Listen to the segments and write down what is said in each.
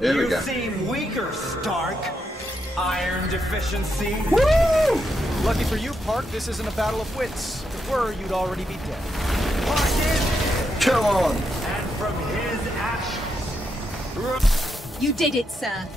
Here you we go. seem weaker, Stark. Iron deficiency. Woo! Lucky for you, Park, this isn't a battle of wits. If it were, you'd already be dead. Park is, Come on. and from his ashes. You did it, sir.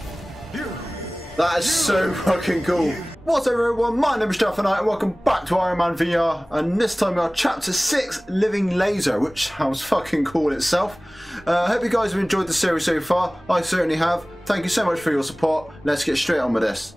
That is so fucking cool. What's up everyone, my name is JaffaKnight and welcome back to Iron Man VR and this time we are chapter 6 Living Laser which sounds fucking cool itself. I uh, hope you guys have enjoyed the series so far, I certainly have. Thank you so much for your support, let's get straight on with this.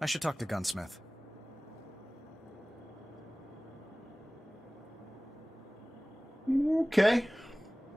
I should talk to Gunsmith. Okay,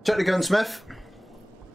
check the gunsmith.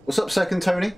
What's up second Tony?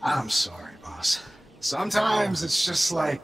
I'm sorry, boss. Sometimes it's just like,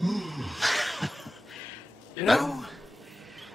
hmm. you know?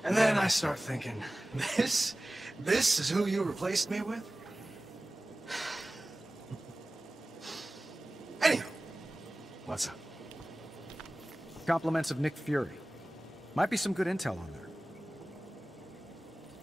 And then I start thinking, this, this is who you replaced me with? Anyway, what's up? Compliments of Nick Fury. Might be some good intel on there.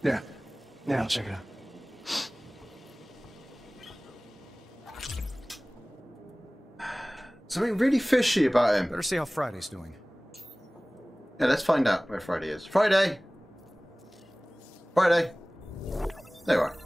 Yeah, yeah, I'll check it out. Something really fishy about him. Better see how Friday's doing. Yeah, let's find out where Friday is. Friday! Friday! There you are.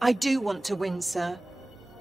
I do want to win, sir.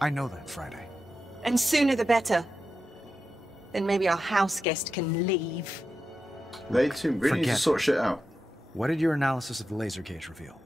I know that, Friday. And sooner the better. Then maybe our house guest can leave. They too really need to sort shit out. What did your analysis of the laser cage reveal?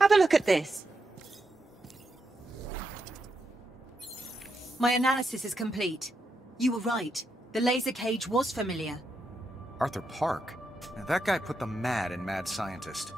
Have a look at this. My analysis is complete. You were right. The laser cage was familiar. Arthur Park? Now, that guy put the mad in Mad Scientist.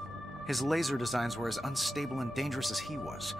His laser designs were as unstable and dangerous as he was.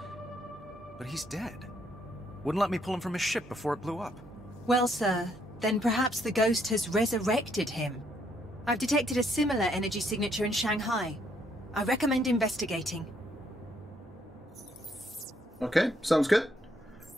But he's dead. Wouldn't let me pull him from his ship before it blew up. Well, sir, then perhaps the ghost has resurrected him. I've detected a similar energy signature in Shanghai. I recommend investigating. Okay, sounds good.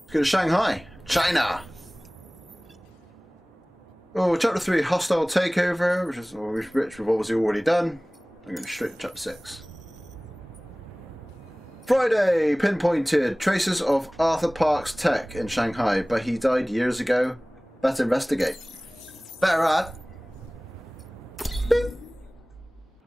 Let's go to Shanghai. China! Oh, chapter 3, Hostile Takeover, which is which which we've obviously already done. I'm going straight to chapter 6. Friday, pinpointed traces of Arthur Park's tech in Shanghai, but he died years ago. Better investigate. Better add.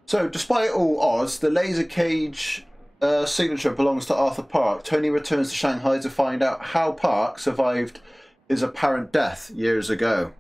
So, despite all odds, the laser cage uh, signature belongs to Arthur Park. Tony returns to Shanghai to find out how Park survived his apparent death years ago.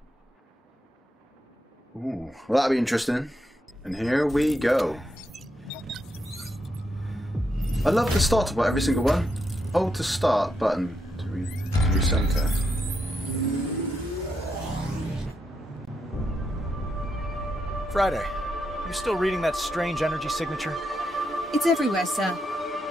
Ooh, well, that'll be interesting. And here we go. I love the start about every single one. Hold the start button to, re to recenter. Friday, you're still reading that strange energy signature? It's everywhere, sir.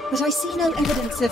But I see no evidence of...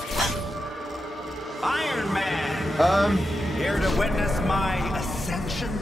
Iron Man, Um, here to witness my ascension.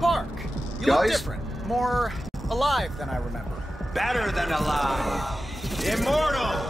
Park! You Guys? look different. More alive than I remember. Better than alive. Immortal.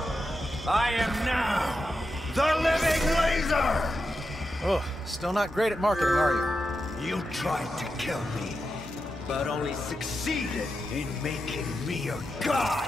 I am now the living laser. Ugh, still not great at marketing, are You You tried to kill me, but only succeeded in making me a god.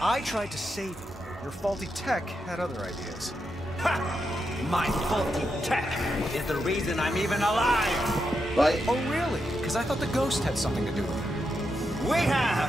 I tried to save you. Your faulty tech had other ideas. Ha! My faulty tech is the reason I'm even alive. Right. Oh, really? Because I thought the ghost had something to do with it. We have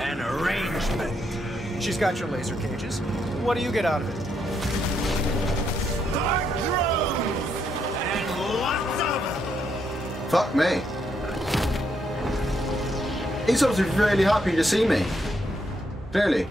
an arrangement. She's got your laser cages. What do you get out of it? Dark drones and lots of them. Fuck me. He's obviously really happy to see me. Clearly.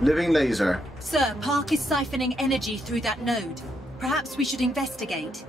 Living laser. Sir, Park is siphoning energy through that node. Perhaps we should investigate.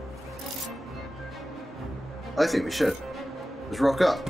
I think we should. Let's rock up.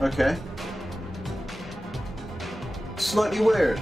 Okay. slightly weird.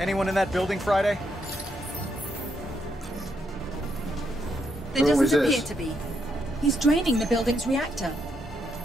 Anyone in that building Friday? There Who was doesn't this? appear to be. He's draining the building's reactor.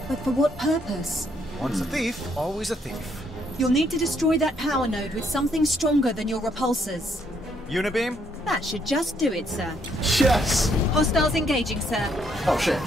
But for what purpose? Once a hmm. thief, always a thief. You'll need to destroy that power node with something stronger than your repulsors. Unibeam? That should just do it, sir. Yes! Hostiles engaging, sir. Oh shit.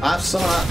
I have some of that.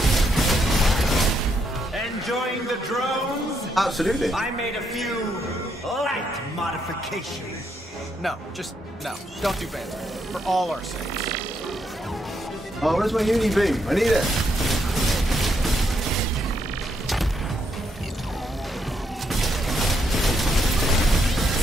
Enjoying the drones? Absolutely. I made a few light modifications. No, just no. Don't do banter. For all our sakes. Oh, where's my Unibeam? I need it.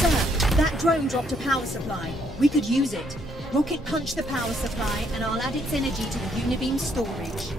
Sir, that drone dropped a power supply. We could use it. Rocket punch the power supply, and I'll add its energy to the Unibeam storage.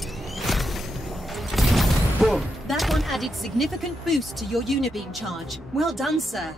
Boom. That one added significant boost to your Unibeam charge. Well done, sir.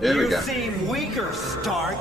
Here we you go. seem weaker, Stark.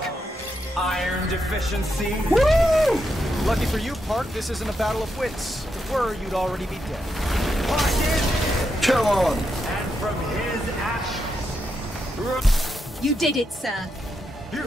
Iron deficiency. Woo! Lucky for you, Park, this isn't a battle of wits. If it were, you'd already be dead. Pocket. Come on. And from his ashes. You did it, sir. You,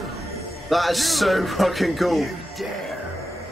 That is so fucking cool. you dare.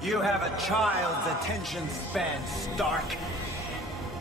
You have a child's attention span, Stark.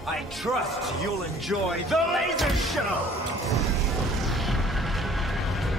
I trust you'll enjoy the laser show.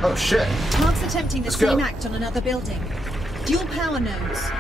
Oh shit. Park's attempting the Let's same go. act on another building. Dual power nodes.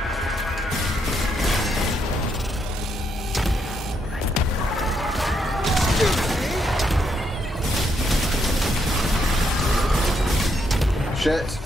Shit.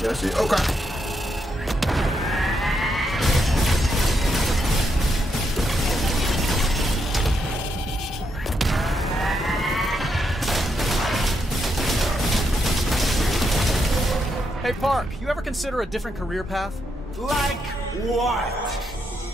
Yeah, I see. Oh Hey, Park, you ever consider a different career path? Like what?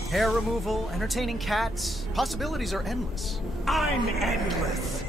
Hair removal, entertaining cats. Possibilities are endless. I'm endless.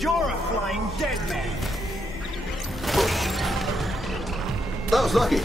You're a flying dead man. That was lucky.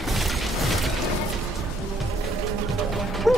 Woo.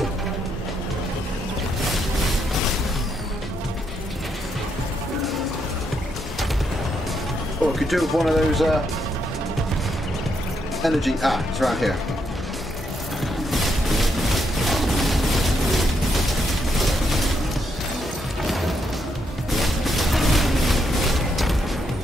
Oh, I could do with one of those uh, energy. Ah, it's around here.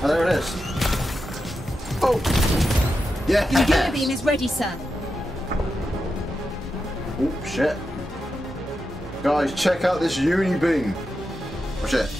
Oh, there it is. Oh, yeah. The Your Unibeam is ready, sir. Oh shit. Guys, check out this Unibeam. Oh shit.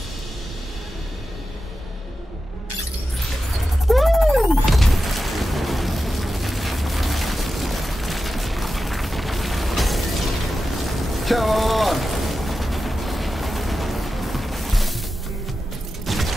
Come on!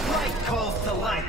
Like calls to like.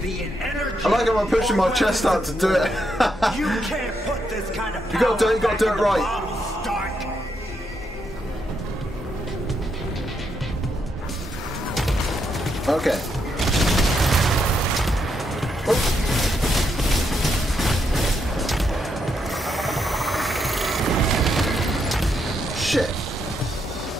The energy. I like how I'm pushing my chest out to do it. You can't put this kind of You gotta do it, you gotta do it back in the right. okay.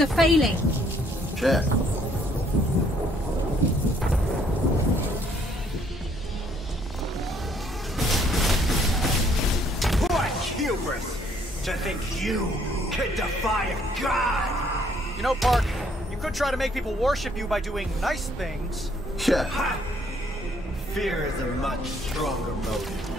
Are failing. Shit. What hubris to think you could defy a god! You know, Park, you could try to make people worship you by doing nice things. Yeah. Ha! Fear is a much stronger motive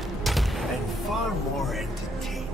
and far more entertaining.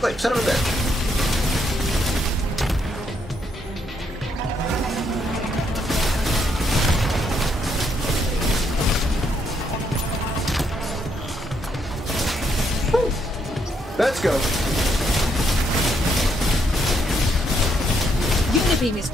Wait, son of a bitch.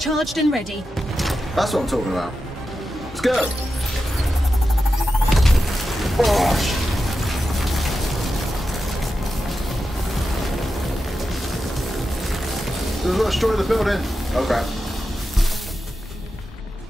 Charged and ready. That's what I'm talking about. Let's go. Bosh. There's a destroy the building. Oh crap.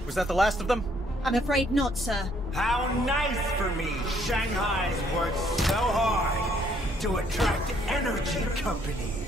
Was that the last of them? I'm afraid not, sir. How nice for me! Shanghai's worked so hard to attract energy companies.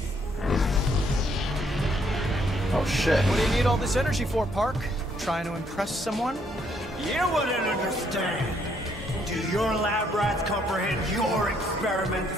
Oh shit. What do you need all this energy for, Park? Trying to impress someone? You wouldn't understand. Do your lab rats comprehend your experiments?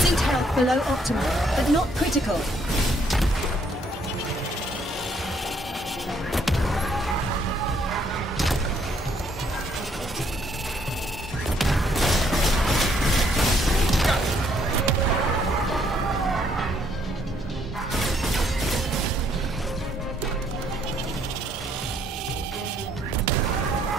Suit health below optimal, but not critical.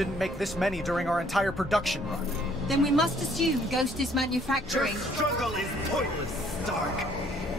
Didn't make this many during our entire production run. Then we must assume Ghost is manufacturing. Your manufacturing. struggle is pointless, Stark.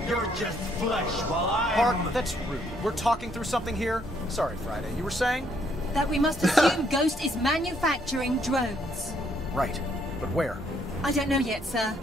You're just flesh while I'm... Park, that's rude. We're talking through something here. Sorry, Friday. You were saying? That we must assume Ghost is manufacturing drones. Right. But where? I don't know yet, sir.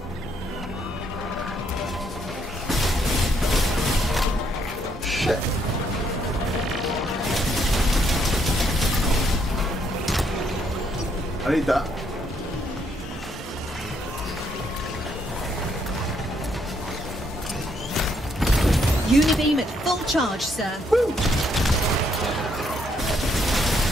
Shit. I need that. Unibeam at full charge, sir.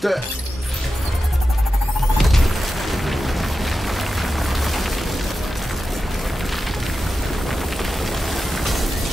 Do it.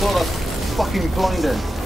Oh, that's fucking blinding.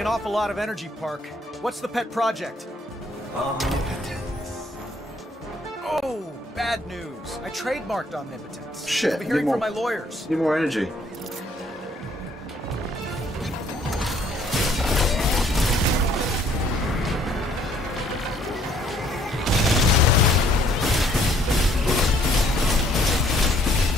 An awful lot of energy, Park. What's the pet project? Omnipotence. Oh, bad news. I trademarked omnipotence. Shit, I'll be hearing more. from my lawyers. Need more energy.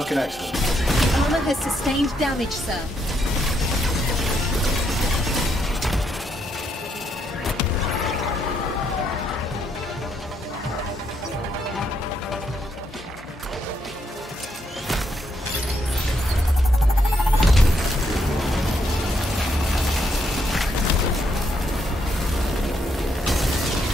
Fucking excellent. Armor has sustained damage, sir.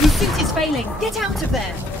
Your suit is failing. Get out of there.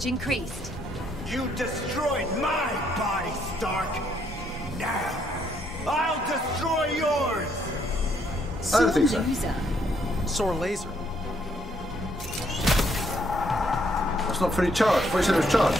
Charge increased. You destroyed my body, Stark. Now, I'll destroy yours. I don't think so. Loser. Sore laser. That's not fully charged. I thought you said it was charged.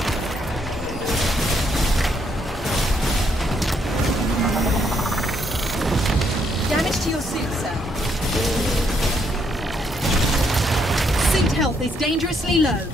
Damage to your suit, sir. Suit health is dangerously low.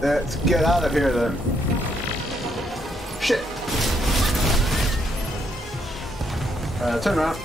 Let's get out of here then. Shit. Uh, turn around.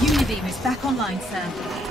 Unibeam is back online, sir.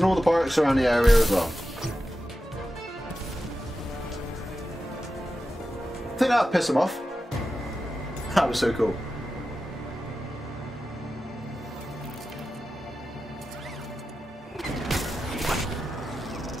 And all the parks around the area as well. I think that'd piss them off. That was so cool.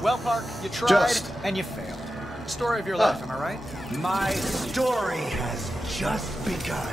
Well, Park, you tried Just. and you failed. Story of your Ah. life, am I right? My story has just begun.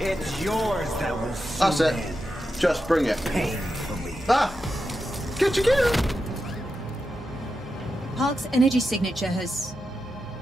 It's yours that will That's it. end Just bring it. painfully. Ah! Get your gear! Park's energy signature has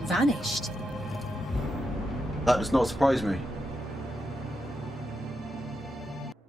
vanished. That does not surprise me.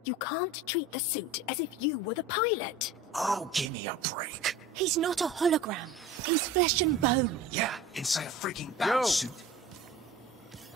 You can't treat the suit as if you were the pilot. Oh, give me a break. He's not a hologram. He's flesh and bone. Yeah, inside a freaking Yo. battle suit.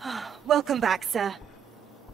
Welcome back, sir.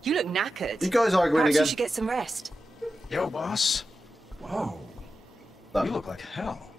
You look knackered. You guys arguing Perhaps again? you should get some rest. Yo, boss. Whoa, That- you look like hell.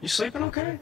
You sleeping okay?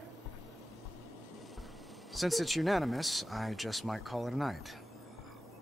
Since it's unanimous, I just might call it a night.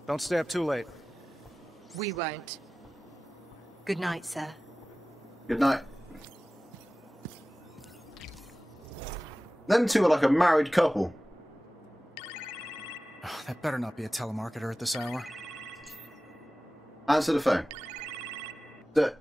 Don't stay up too late. We won't. Good night, sir. Good night. Them two are like a married couple. Oh, that better not be a telemarketer at this hour. Answer the phone. The...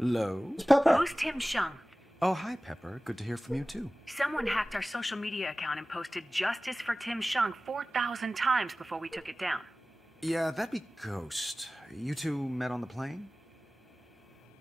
Low. It's Pepper. Who's Tim Shung? Oh, hi, Pepper. Good to hear from you, too. Someone hacked our social media account and posted justice for Tim Shung 4,000 times before we took it down. Yeah, that'd be Ghost. You two met on the plane?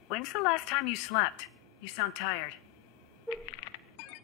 When's the last time you slept? You sound tired.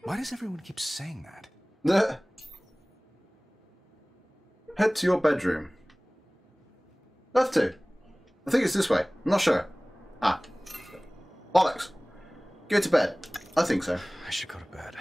Why does everyone keep saying that? The... Head to your bedroom. Left to. I think it's this way. I'm not sure. Ah. Bollocks. Go to bed. I think so. I should go to bed.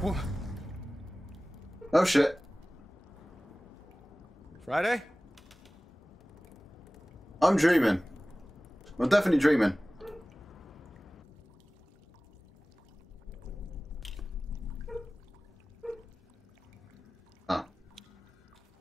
Whoa. Oh shit. Friday? I'm dreaming. I'm definitely dreaming. Ah.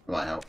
Might help.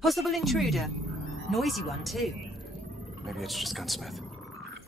Possible intruder. Noisy one, too. Maybe it's just Gunsmith.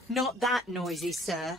Not that noisy, sir.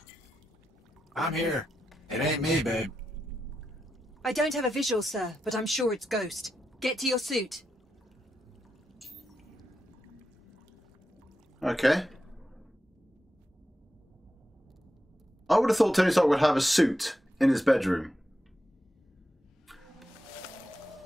I'm here. It ain't me, babe. I don't have a visual, sir, but I'm sure it's Ghost. Get to your suit. Okay. I would have thought Tony Stark would have a suit in his bedroom.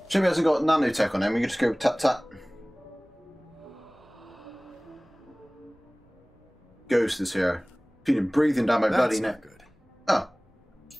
Jimmy hasn't got nanotech on him. We could just go tap tap. Ghost is here. Feeling breathing down my That's bloody neck. good. Ah. Oh.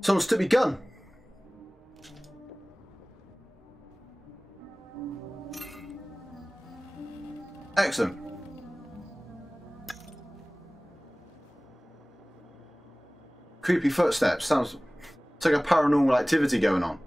Someone's took me gun. Excellent. Creepy footsteps. Sounds it's like a paranormal activity going on.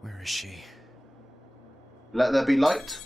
Where is she? Let there be light.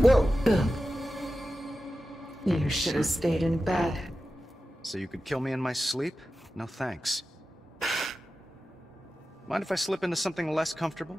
Whoa! You should have stayed in bed. So you could kill me in my sleep? No thanks. Mind if I slip into something less comfortable?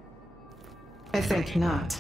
I think not.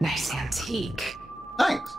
Nice antique. Thanks.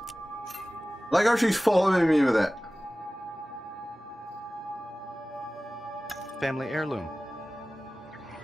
Like how she's following me with it. Family heirloom.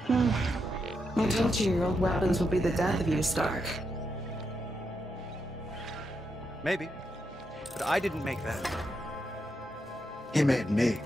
Hmm. I told you your old weapons will be the death of you, Stark. Maybe. But I didn't make that. He made me.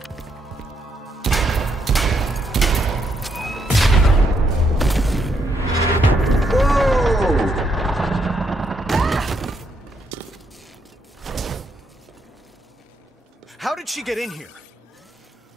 She get in here?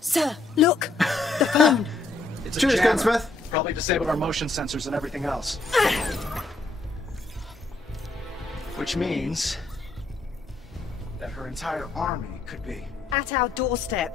Sir, look! The phone! It's a Cheers, jammer. gunsmith. Probably disabled our motion sensors and everything else. Which means that her entire army could be. At our doorstep.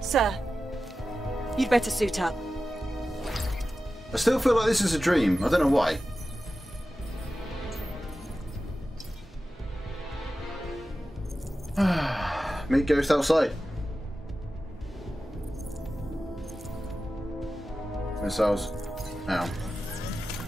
Sir, you'd better suit up. I still feel like this is a dream. I don't know why. Ah. Meet Ghost outside. Missiles. Now,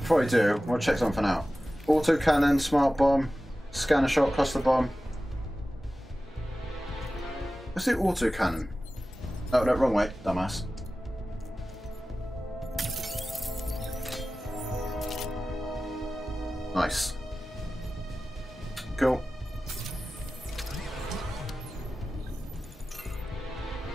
before I do, I'll check something out. Auto cannon, smart bomb, scanner shot, cluster bomb. Let's do auto cannon. Oh, no, wrong way, dumbass.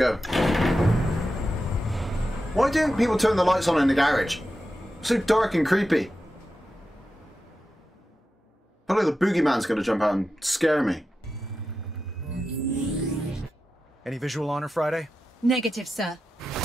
Go. Why don't people turn the lights on in the garage? so dark and creepy. Probably the boogeyman's gonna jump out and scare me. Any visual on her Friday? Negative, sir.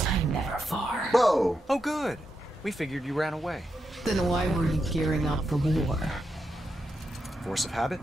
I'm never far. Whoa! Oh, good. We figured you ran away. Then why were you gearing up for war? Force of habit?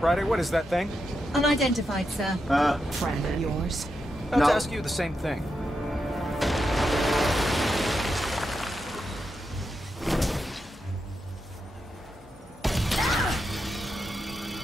Friday, what is that thing? Unidentified, sir. Uh, Friend of yours? About No. to ask you the same thing.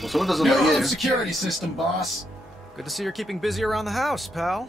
well, someone doesn't New like home you. security system, boss. Good to see you're keeping busy around the house, pal.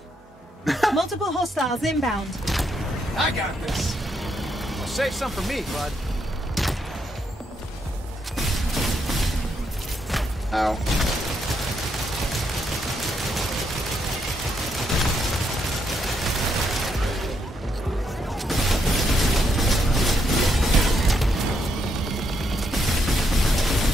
Multiple hostiles inbound. I got this. Well, save some for me, bud. Ow.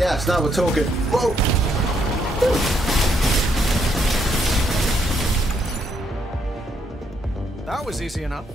Yes, now we're talking. Whoa! That was easy enough.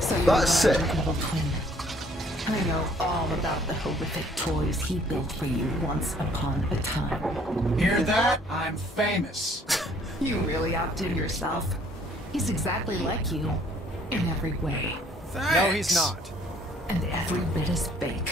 So That's not sick. twin. I know all about the horrific toys he built for you once upon a time. Hear that? I'm famous. You really outdid yourself. He's exactly like you. In every way. No, he's not. And every bit as fake.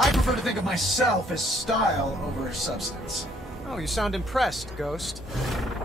I prefer to think of myself as style over substance. Oh, you sound impressed, Ghost.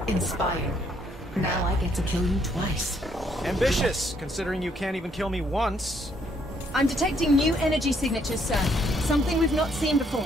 Inspired. Now I get to kill you twice. Ambitious, considering you can't even kill me once. I'm detecting new energy signatures, sir. Something we've not seen before.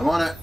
I'm on it.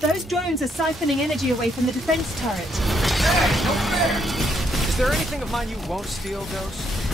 Those drones are siphoning energy away from the defense turret. Hey, no fair! Is there anything of mine you won't steal, Ghost?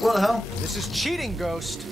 What the hell? This is cheating, Ghost.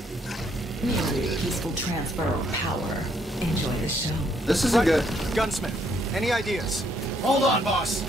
Merely a peaceful transfer of power. Enjoy the show. This isn't good. Gunsmith, any ideas? Hold on, boss.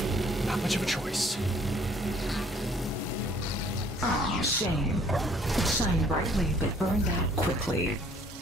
Not much of a choice. Oh, shame. It shined brightly, but burned out quickly.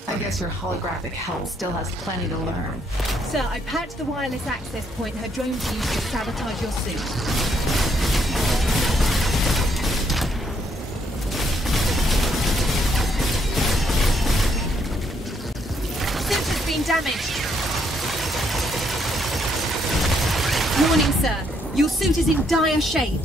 I guess your holographic help still has plenty to learn. Sir, I patched the wireless access point her drones used to sabotage your suit. Damaged. Warning, sir. Your suit is in dire shape.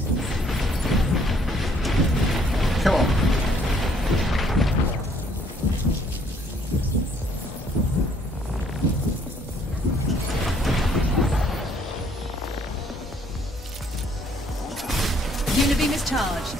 Come on. Unibeam is charged.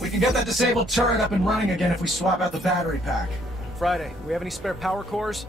We can get that disabled turret up and running again if we swap out the battery pack. Friday, we have any spare power cores?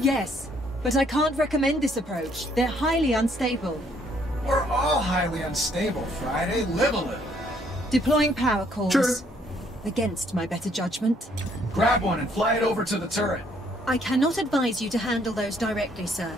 Yes, but I can't recommend this approach. They're highly unstable. We're all highly unstable, Friday. Live a little. Deploying power cores. True. Against my better judgment. Grab one and fly it over to the turret. I cannot advise you to handle those directly, sir.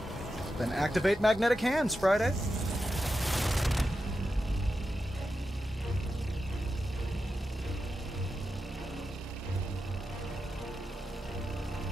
Then activate magnetic hands, Friday.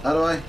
How do I?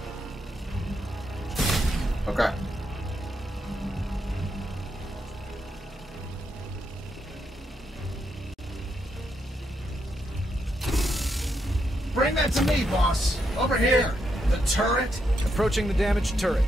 Approaching the damaged turret.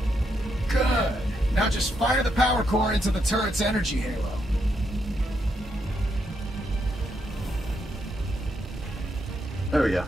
Good. Now just fire the power core into the turret's energy halo. There we go.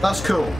That's cool.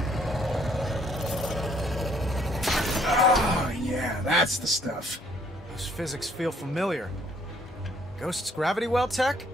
Oh, yeah, that's the stuff. Those physics feel familiar. Ghost's gravity well tech?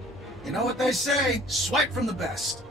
You know what they say? Swipe from the best.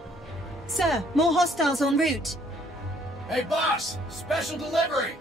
Sir, more hostiles en route. Hey, boss! Special delivery!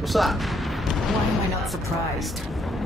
What's that? Why am I not surprised?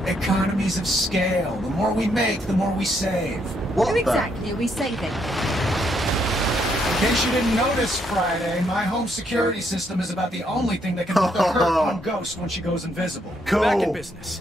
Economies of scale. The more we make, the more we save. What Who the? exactly are we saving? In case you didn't notice, Friday, my home security system is about the only thing that can put the hurt on Ghost when she goes invisible. Cool. Back in business.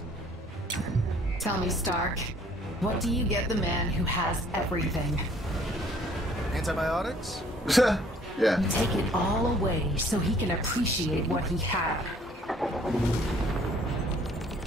Tell me, Stark, what do you get the man who has everything? Antibiotics? yeah. You take it all away so he can appreciate what he had.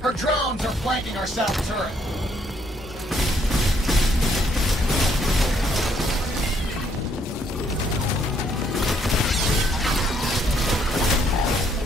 Her drones are flanking our south turret.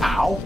Ow.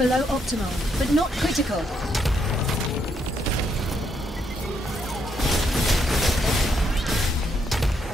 Below optimal, but not critical.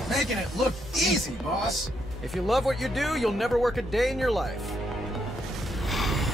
Making it look easy, boss. If you love what you do, you'll never work a day in your life.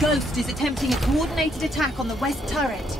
Ghost is attempting a coordinated attack on the west turret.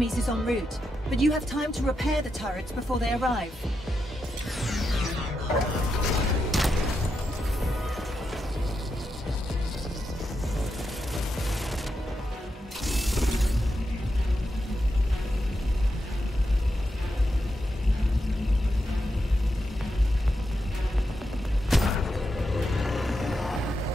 Enemies is en route, but you have time to repair the turrets before they arrive.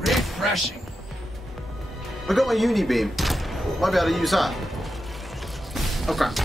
Refreshing. I got my Unibeam. Might be able to use that. Oh crap.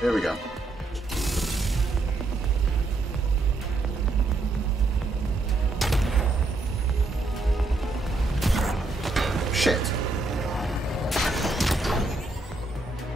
Here we go. Shit.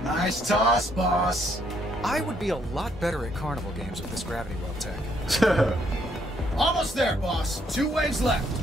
Nice toss, boss. I would be a lot better at carnival games with this gravity well tech. Almost there, boss. Two waves left.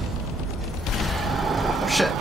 Shit.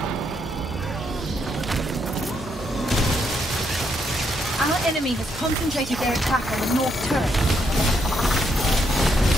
Our enemy has concentrated their attack on the north turret.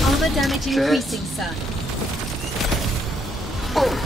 Armor damage Shit. increasing, sir.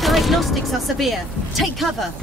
Diagnostics are severe. Take cover.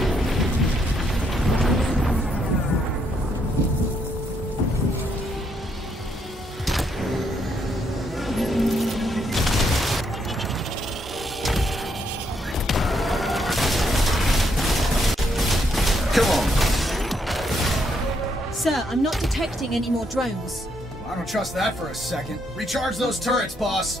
I'm not detecting any more drones. I don't trust that for a second. Recharge those turrets, boss.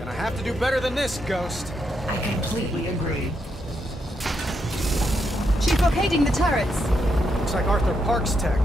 Gonna have to do better than this, Ghost. I completely agree. She's blockading the turrets. Looks like Arthur Park's tech.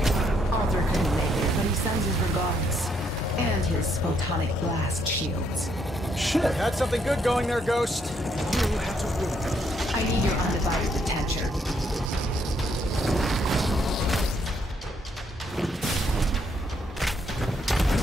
Arthur couldn't make it, but he sends his regards. And his photonic blast shields. Shit. Had something good going there, Ghost. You to. I need your undivided attention.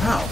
How?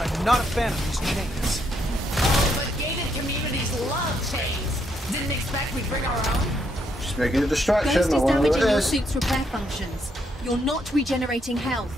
I'm not a fan of these chains. Oh, but gated communities love chains. Didn't expect we'd bring our own? Just making a distraction. Ghost is damaging your suit's repair functions. You're not regenerating health.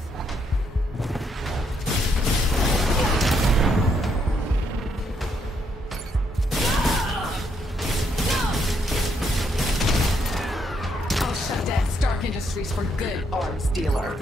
I'll shut down Stark Industries for good, arms dealer.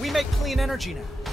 We make clean energy now.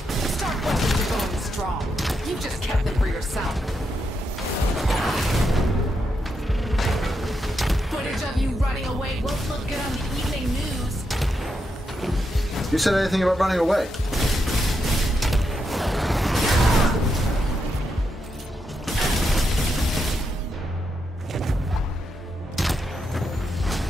Said anything about running away?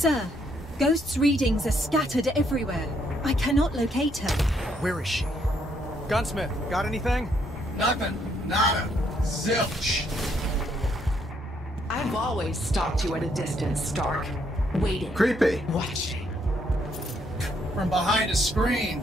Sir, Ghost's readings are scattered everywhere. I cannot locate her. Where is she? Gunsmith, got anything? Nothing. Nada. Zilch. I've always stalked you at a distance, Stark. Waiting. Creepy. Watching. From behind a screen.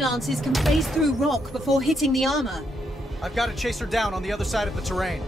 Lances can phase through rock before hitting the armor. I've got to chase her down on the other side of the terrain.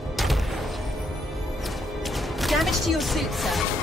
Damage to your suit, sir.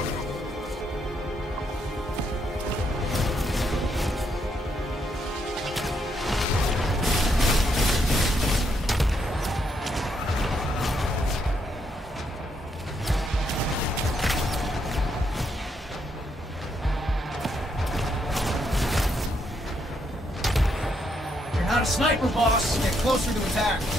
Not a sniper, boss. Get closer to attack.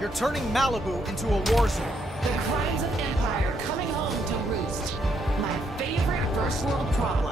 You're turning Malibu into a war zone. The crimes of empire coming home to roost. My favorite first world problem.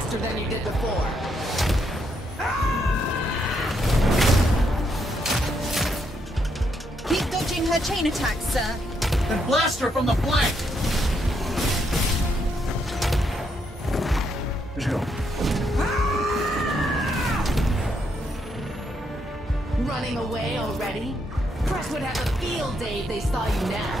Have day they saw you now.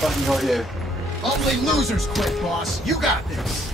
Fucking got you. Only losers quit, boss. You got this.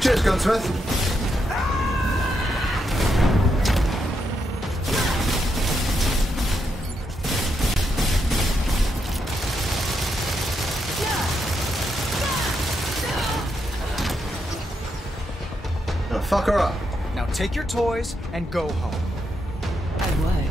Cheers, Gunsmith. Now fuck her up. Now take your toys and go home. I would.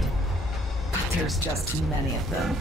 But there's just too many of them.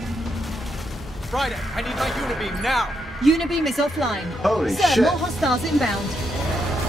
Friday, I need my Unibeam now. Unibeam is offline. Holy sir, shit. more hostiles inbound.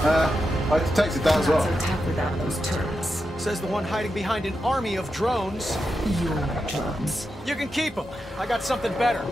Uh, I detected that as well. to attack without those turrets. Says the one hiding behind an army of drones. Your drums. You can keep them. I got something better.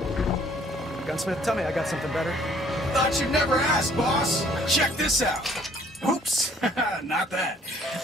Gunsmith, tell me I got something better. Thought you'd never ask, boss. Check this out. Oops, not that.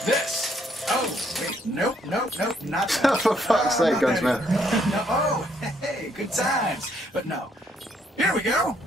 This. Oh, wait, nope, nope, nope, not that. Oh, for fuck's sake, not that Gunsmith. no, oh, hey, good times. But no. Here we go.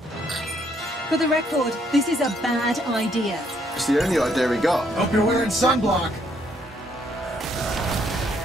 For the record, this is a bad idea. It's the only idea we got. Hope you're wearing sunblock.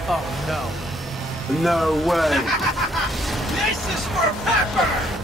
Oh no. No way. This is for Pepper.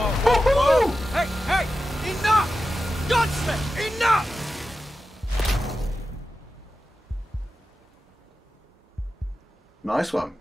Whoa, whoa, whoa! Hey, hey! Enough! Gunsmith, enough! Nice one.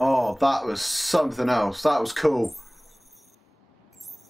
Oh, that was something else. That was cool.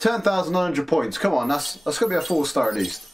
10,900 points. Come on, that's that's going to be a full star at least.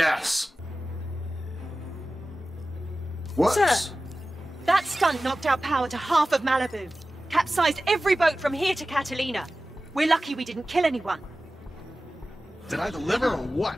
Yes. Whoops. Sir. That stunt knocked out power to half of Malibu. Capsized every boat from here to Catalina. We're lucky we didn't kill anyone. Did I deliver or what?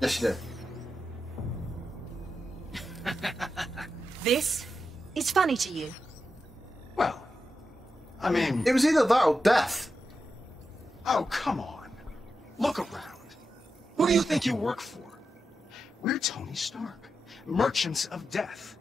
Yes, you did. This is funny to you. Well, I mean, It was either that or death. oh, come on. Look around. Who do you think you work for? We're Tony Stark, merchants of death.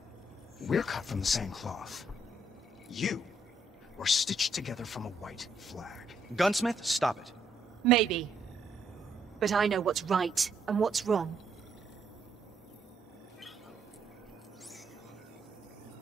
We're cut from the same cloth. You were stitched together from a white flag. Gunsmith, stop it. Maybe. But I know what's right and what's wrong.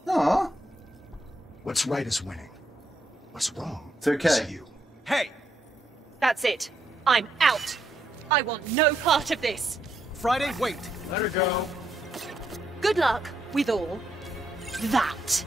Aw. What's right is winning. What's wrong It's okay. is you. Hey, That's it. I'm out. I want no part of this. Friday, wait. Let her go. Good luck with all that.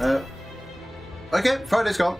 Uh, okay, Friday's gone.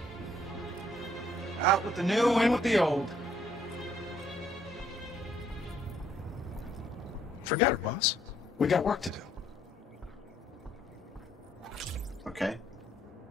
Out with the new, in with the old. Forget it, boss. We got work to do. Okay.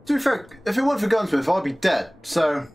To be fair, if it weren't for Gunsmith, I'd be dead, so...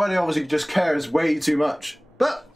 Friday obviously just cares way too much. But...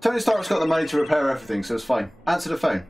Tony Stark's got the money to repair everything, so it's fine. Answer the phone.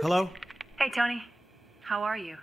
Hello? Hey, Tony. How are you?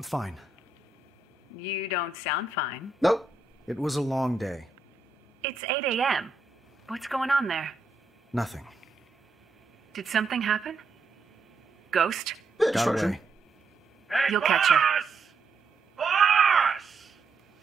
Fine. You don't sound fine. Nope. It was a long day. It's 8 a.m. What's going on there? Nothing. Did something happen? Ghost? Bit of Got destruction. away. You'll catch her.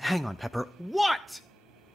Boss! Hang on, Pepper. What?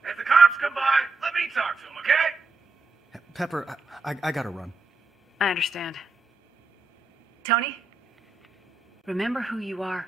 If the cops come by, let me talk to them, okay? Pepper, I, I, I gotta run. I understand. Tony? Remember who you are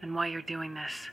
and why you're doing this.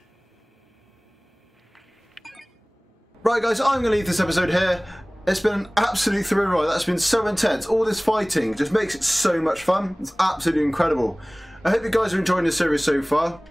Right, guys, I'm going to leave this episode here. It's been an absolute thrill ride. That's been so intense. All this fighting just makes it so much fun. It's absolutely incredible. I hope you guys are enjoying the series so far.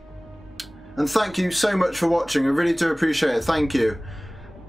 And thank you so much for watching. I really do appreciate it. Thank you.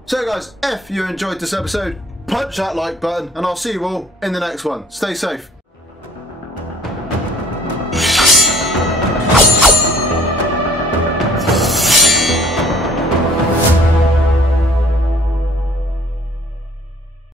So, guys, if you enjoyed this episode, punch that like button, and I'll see you all in the next one. Stay safe.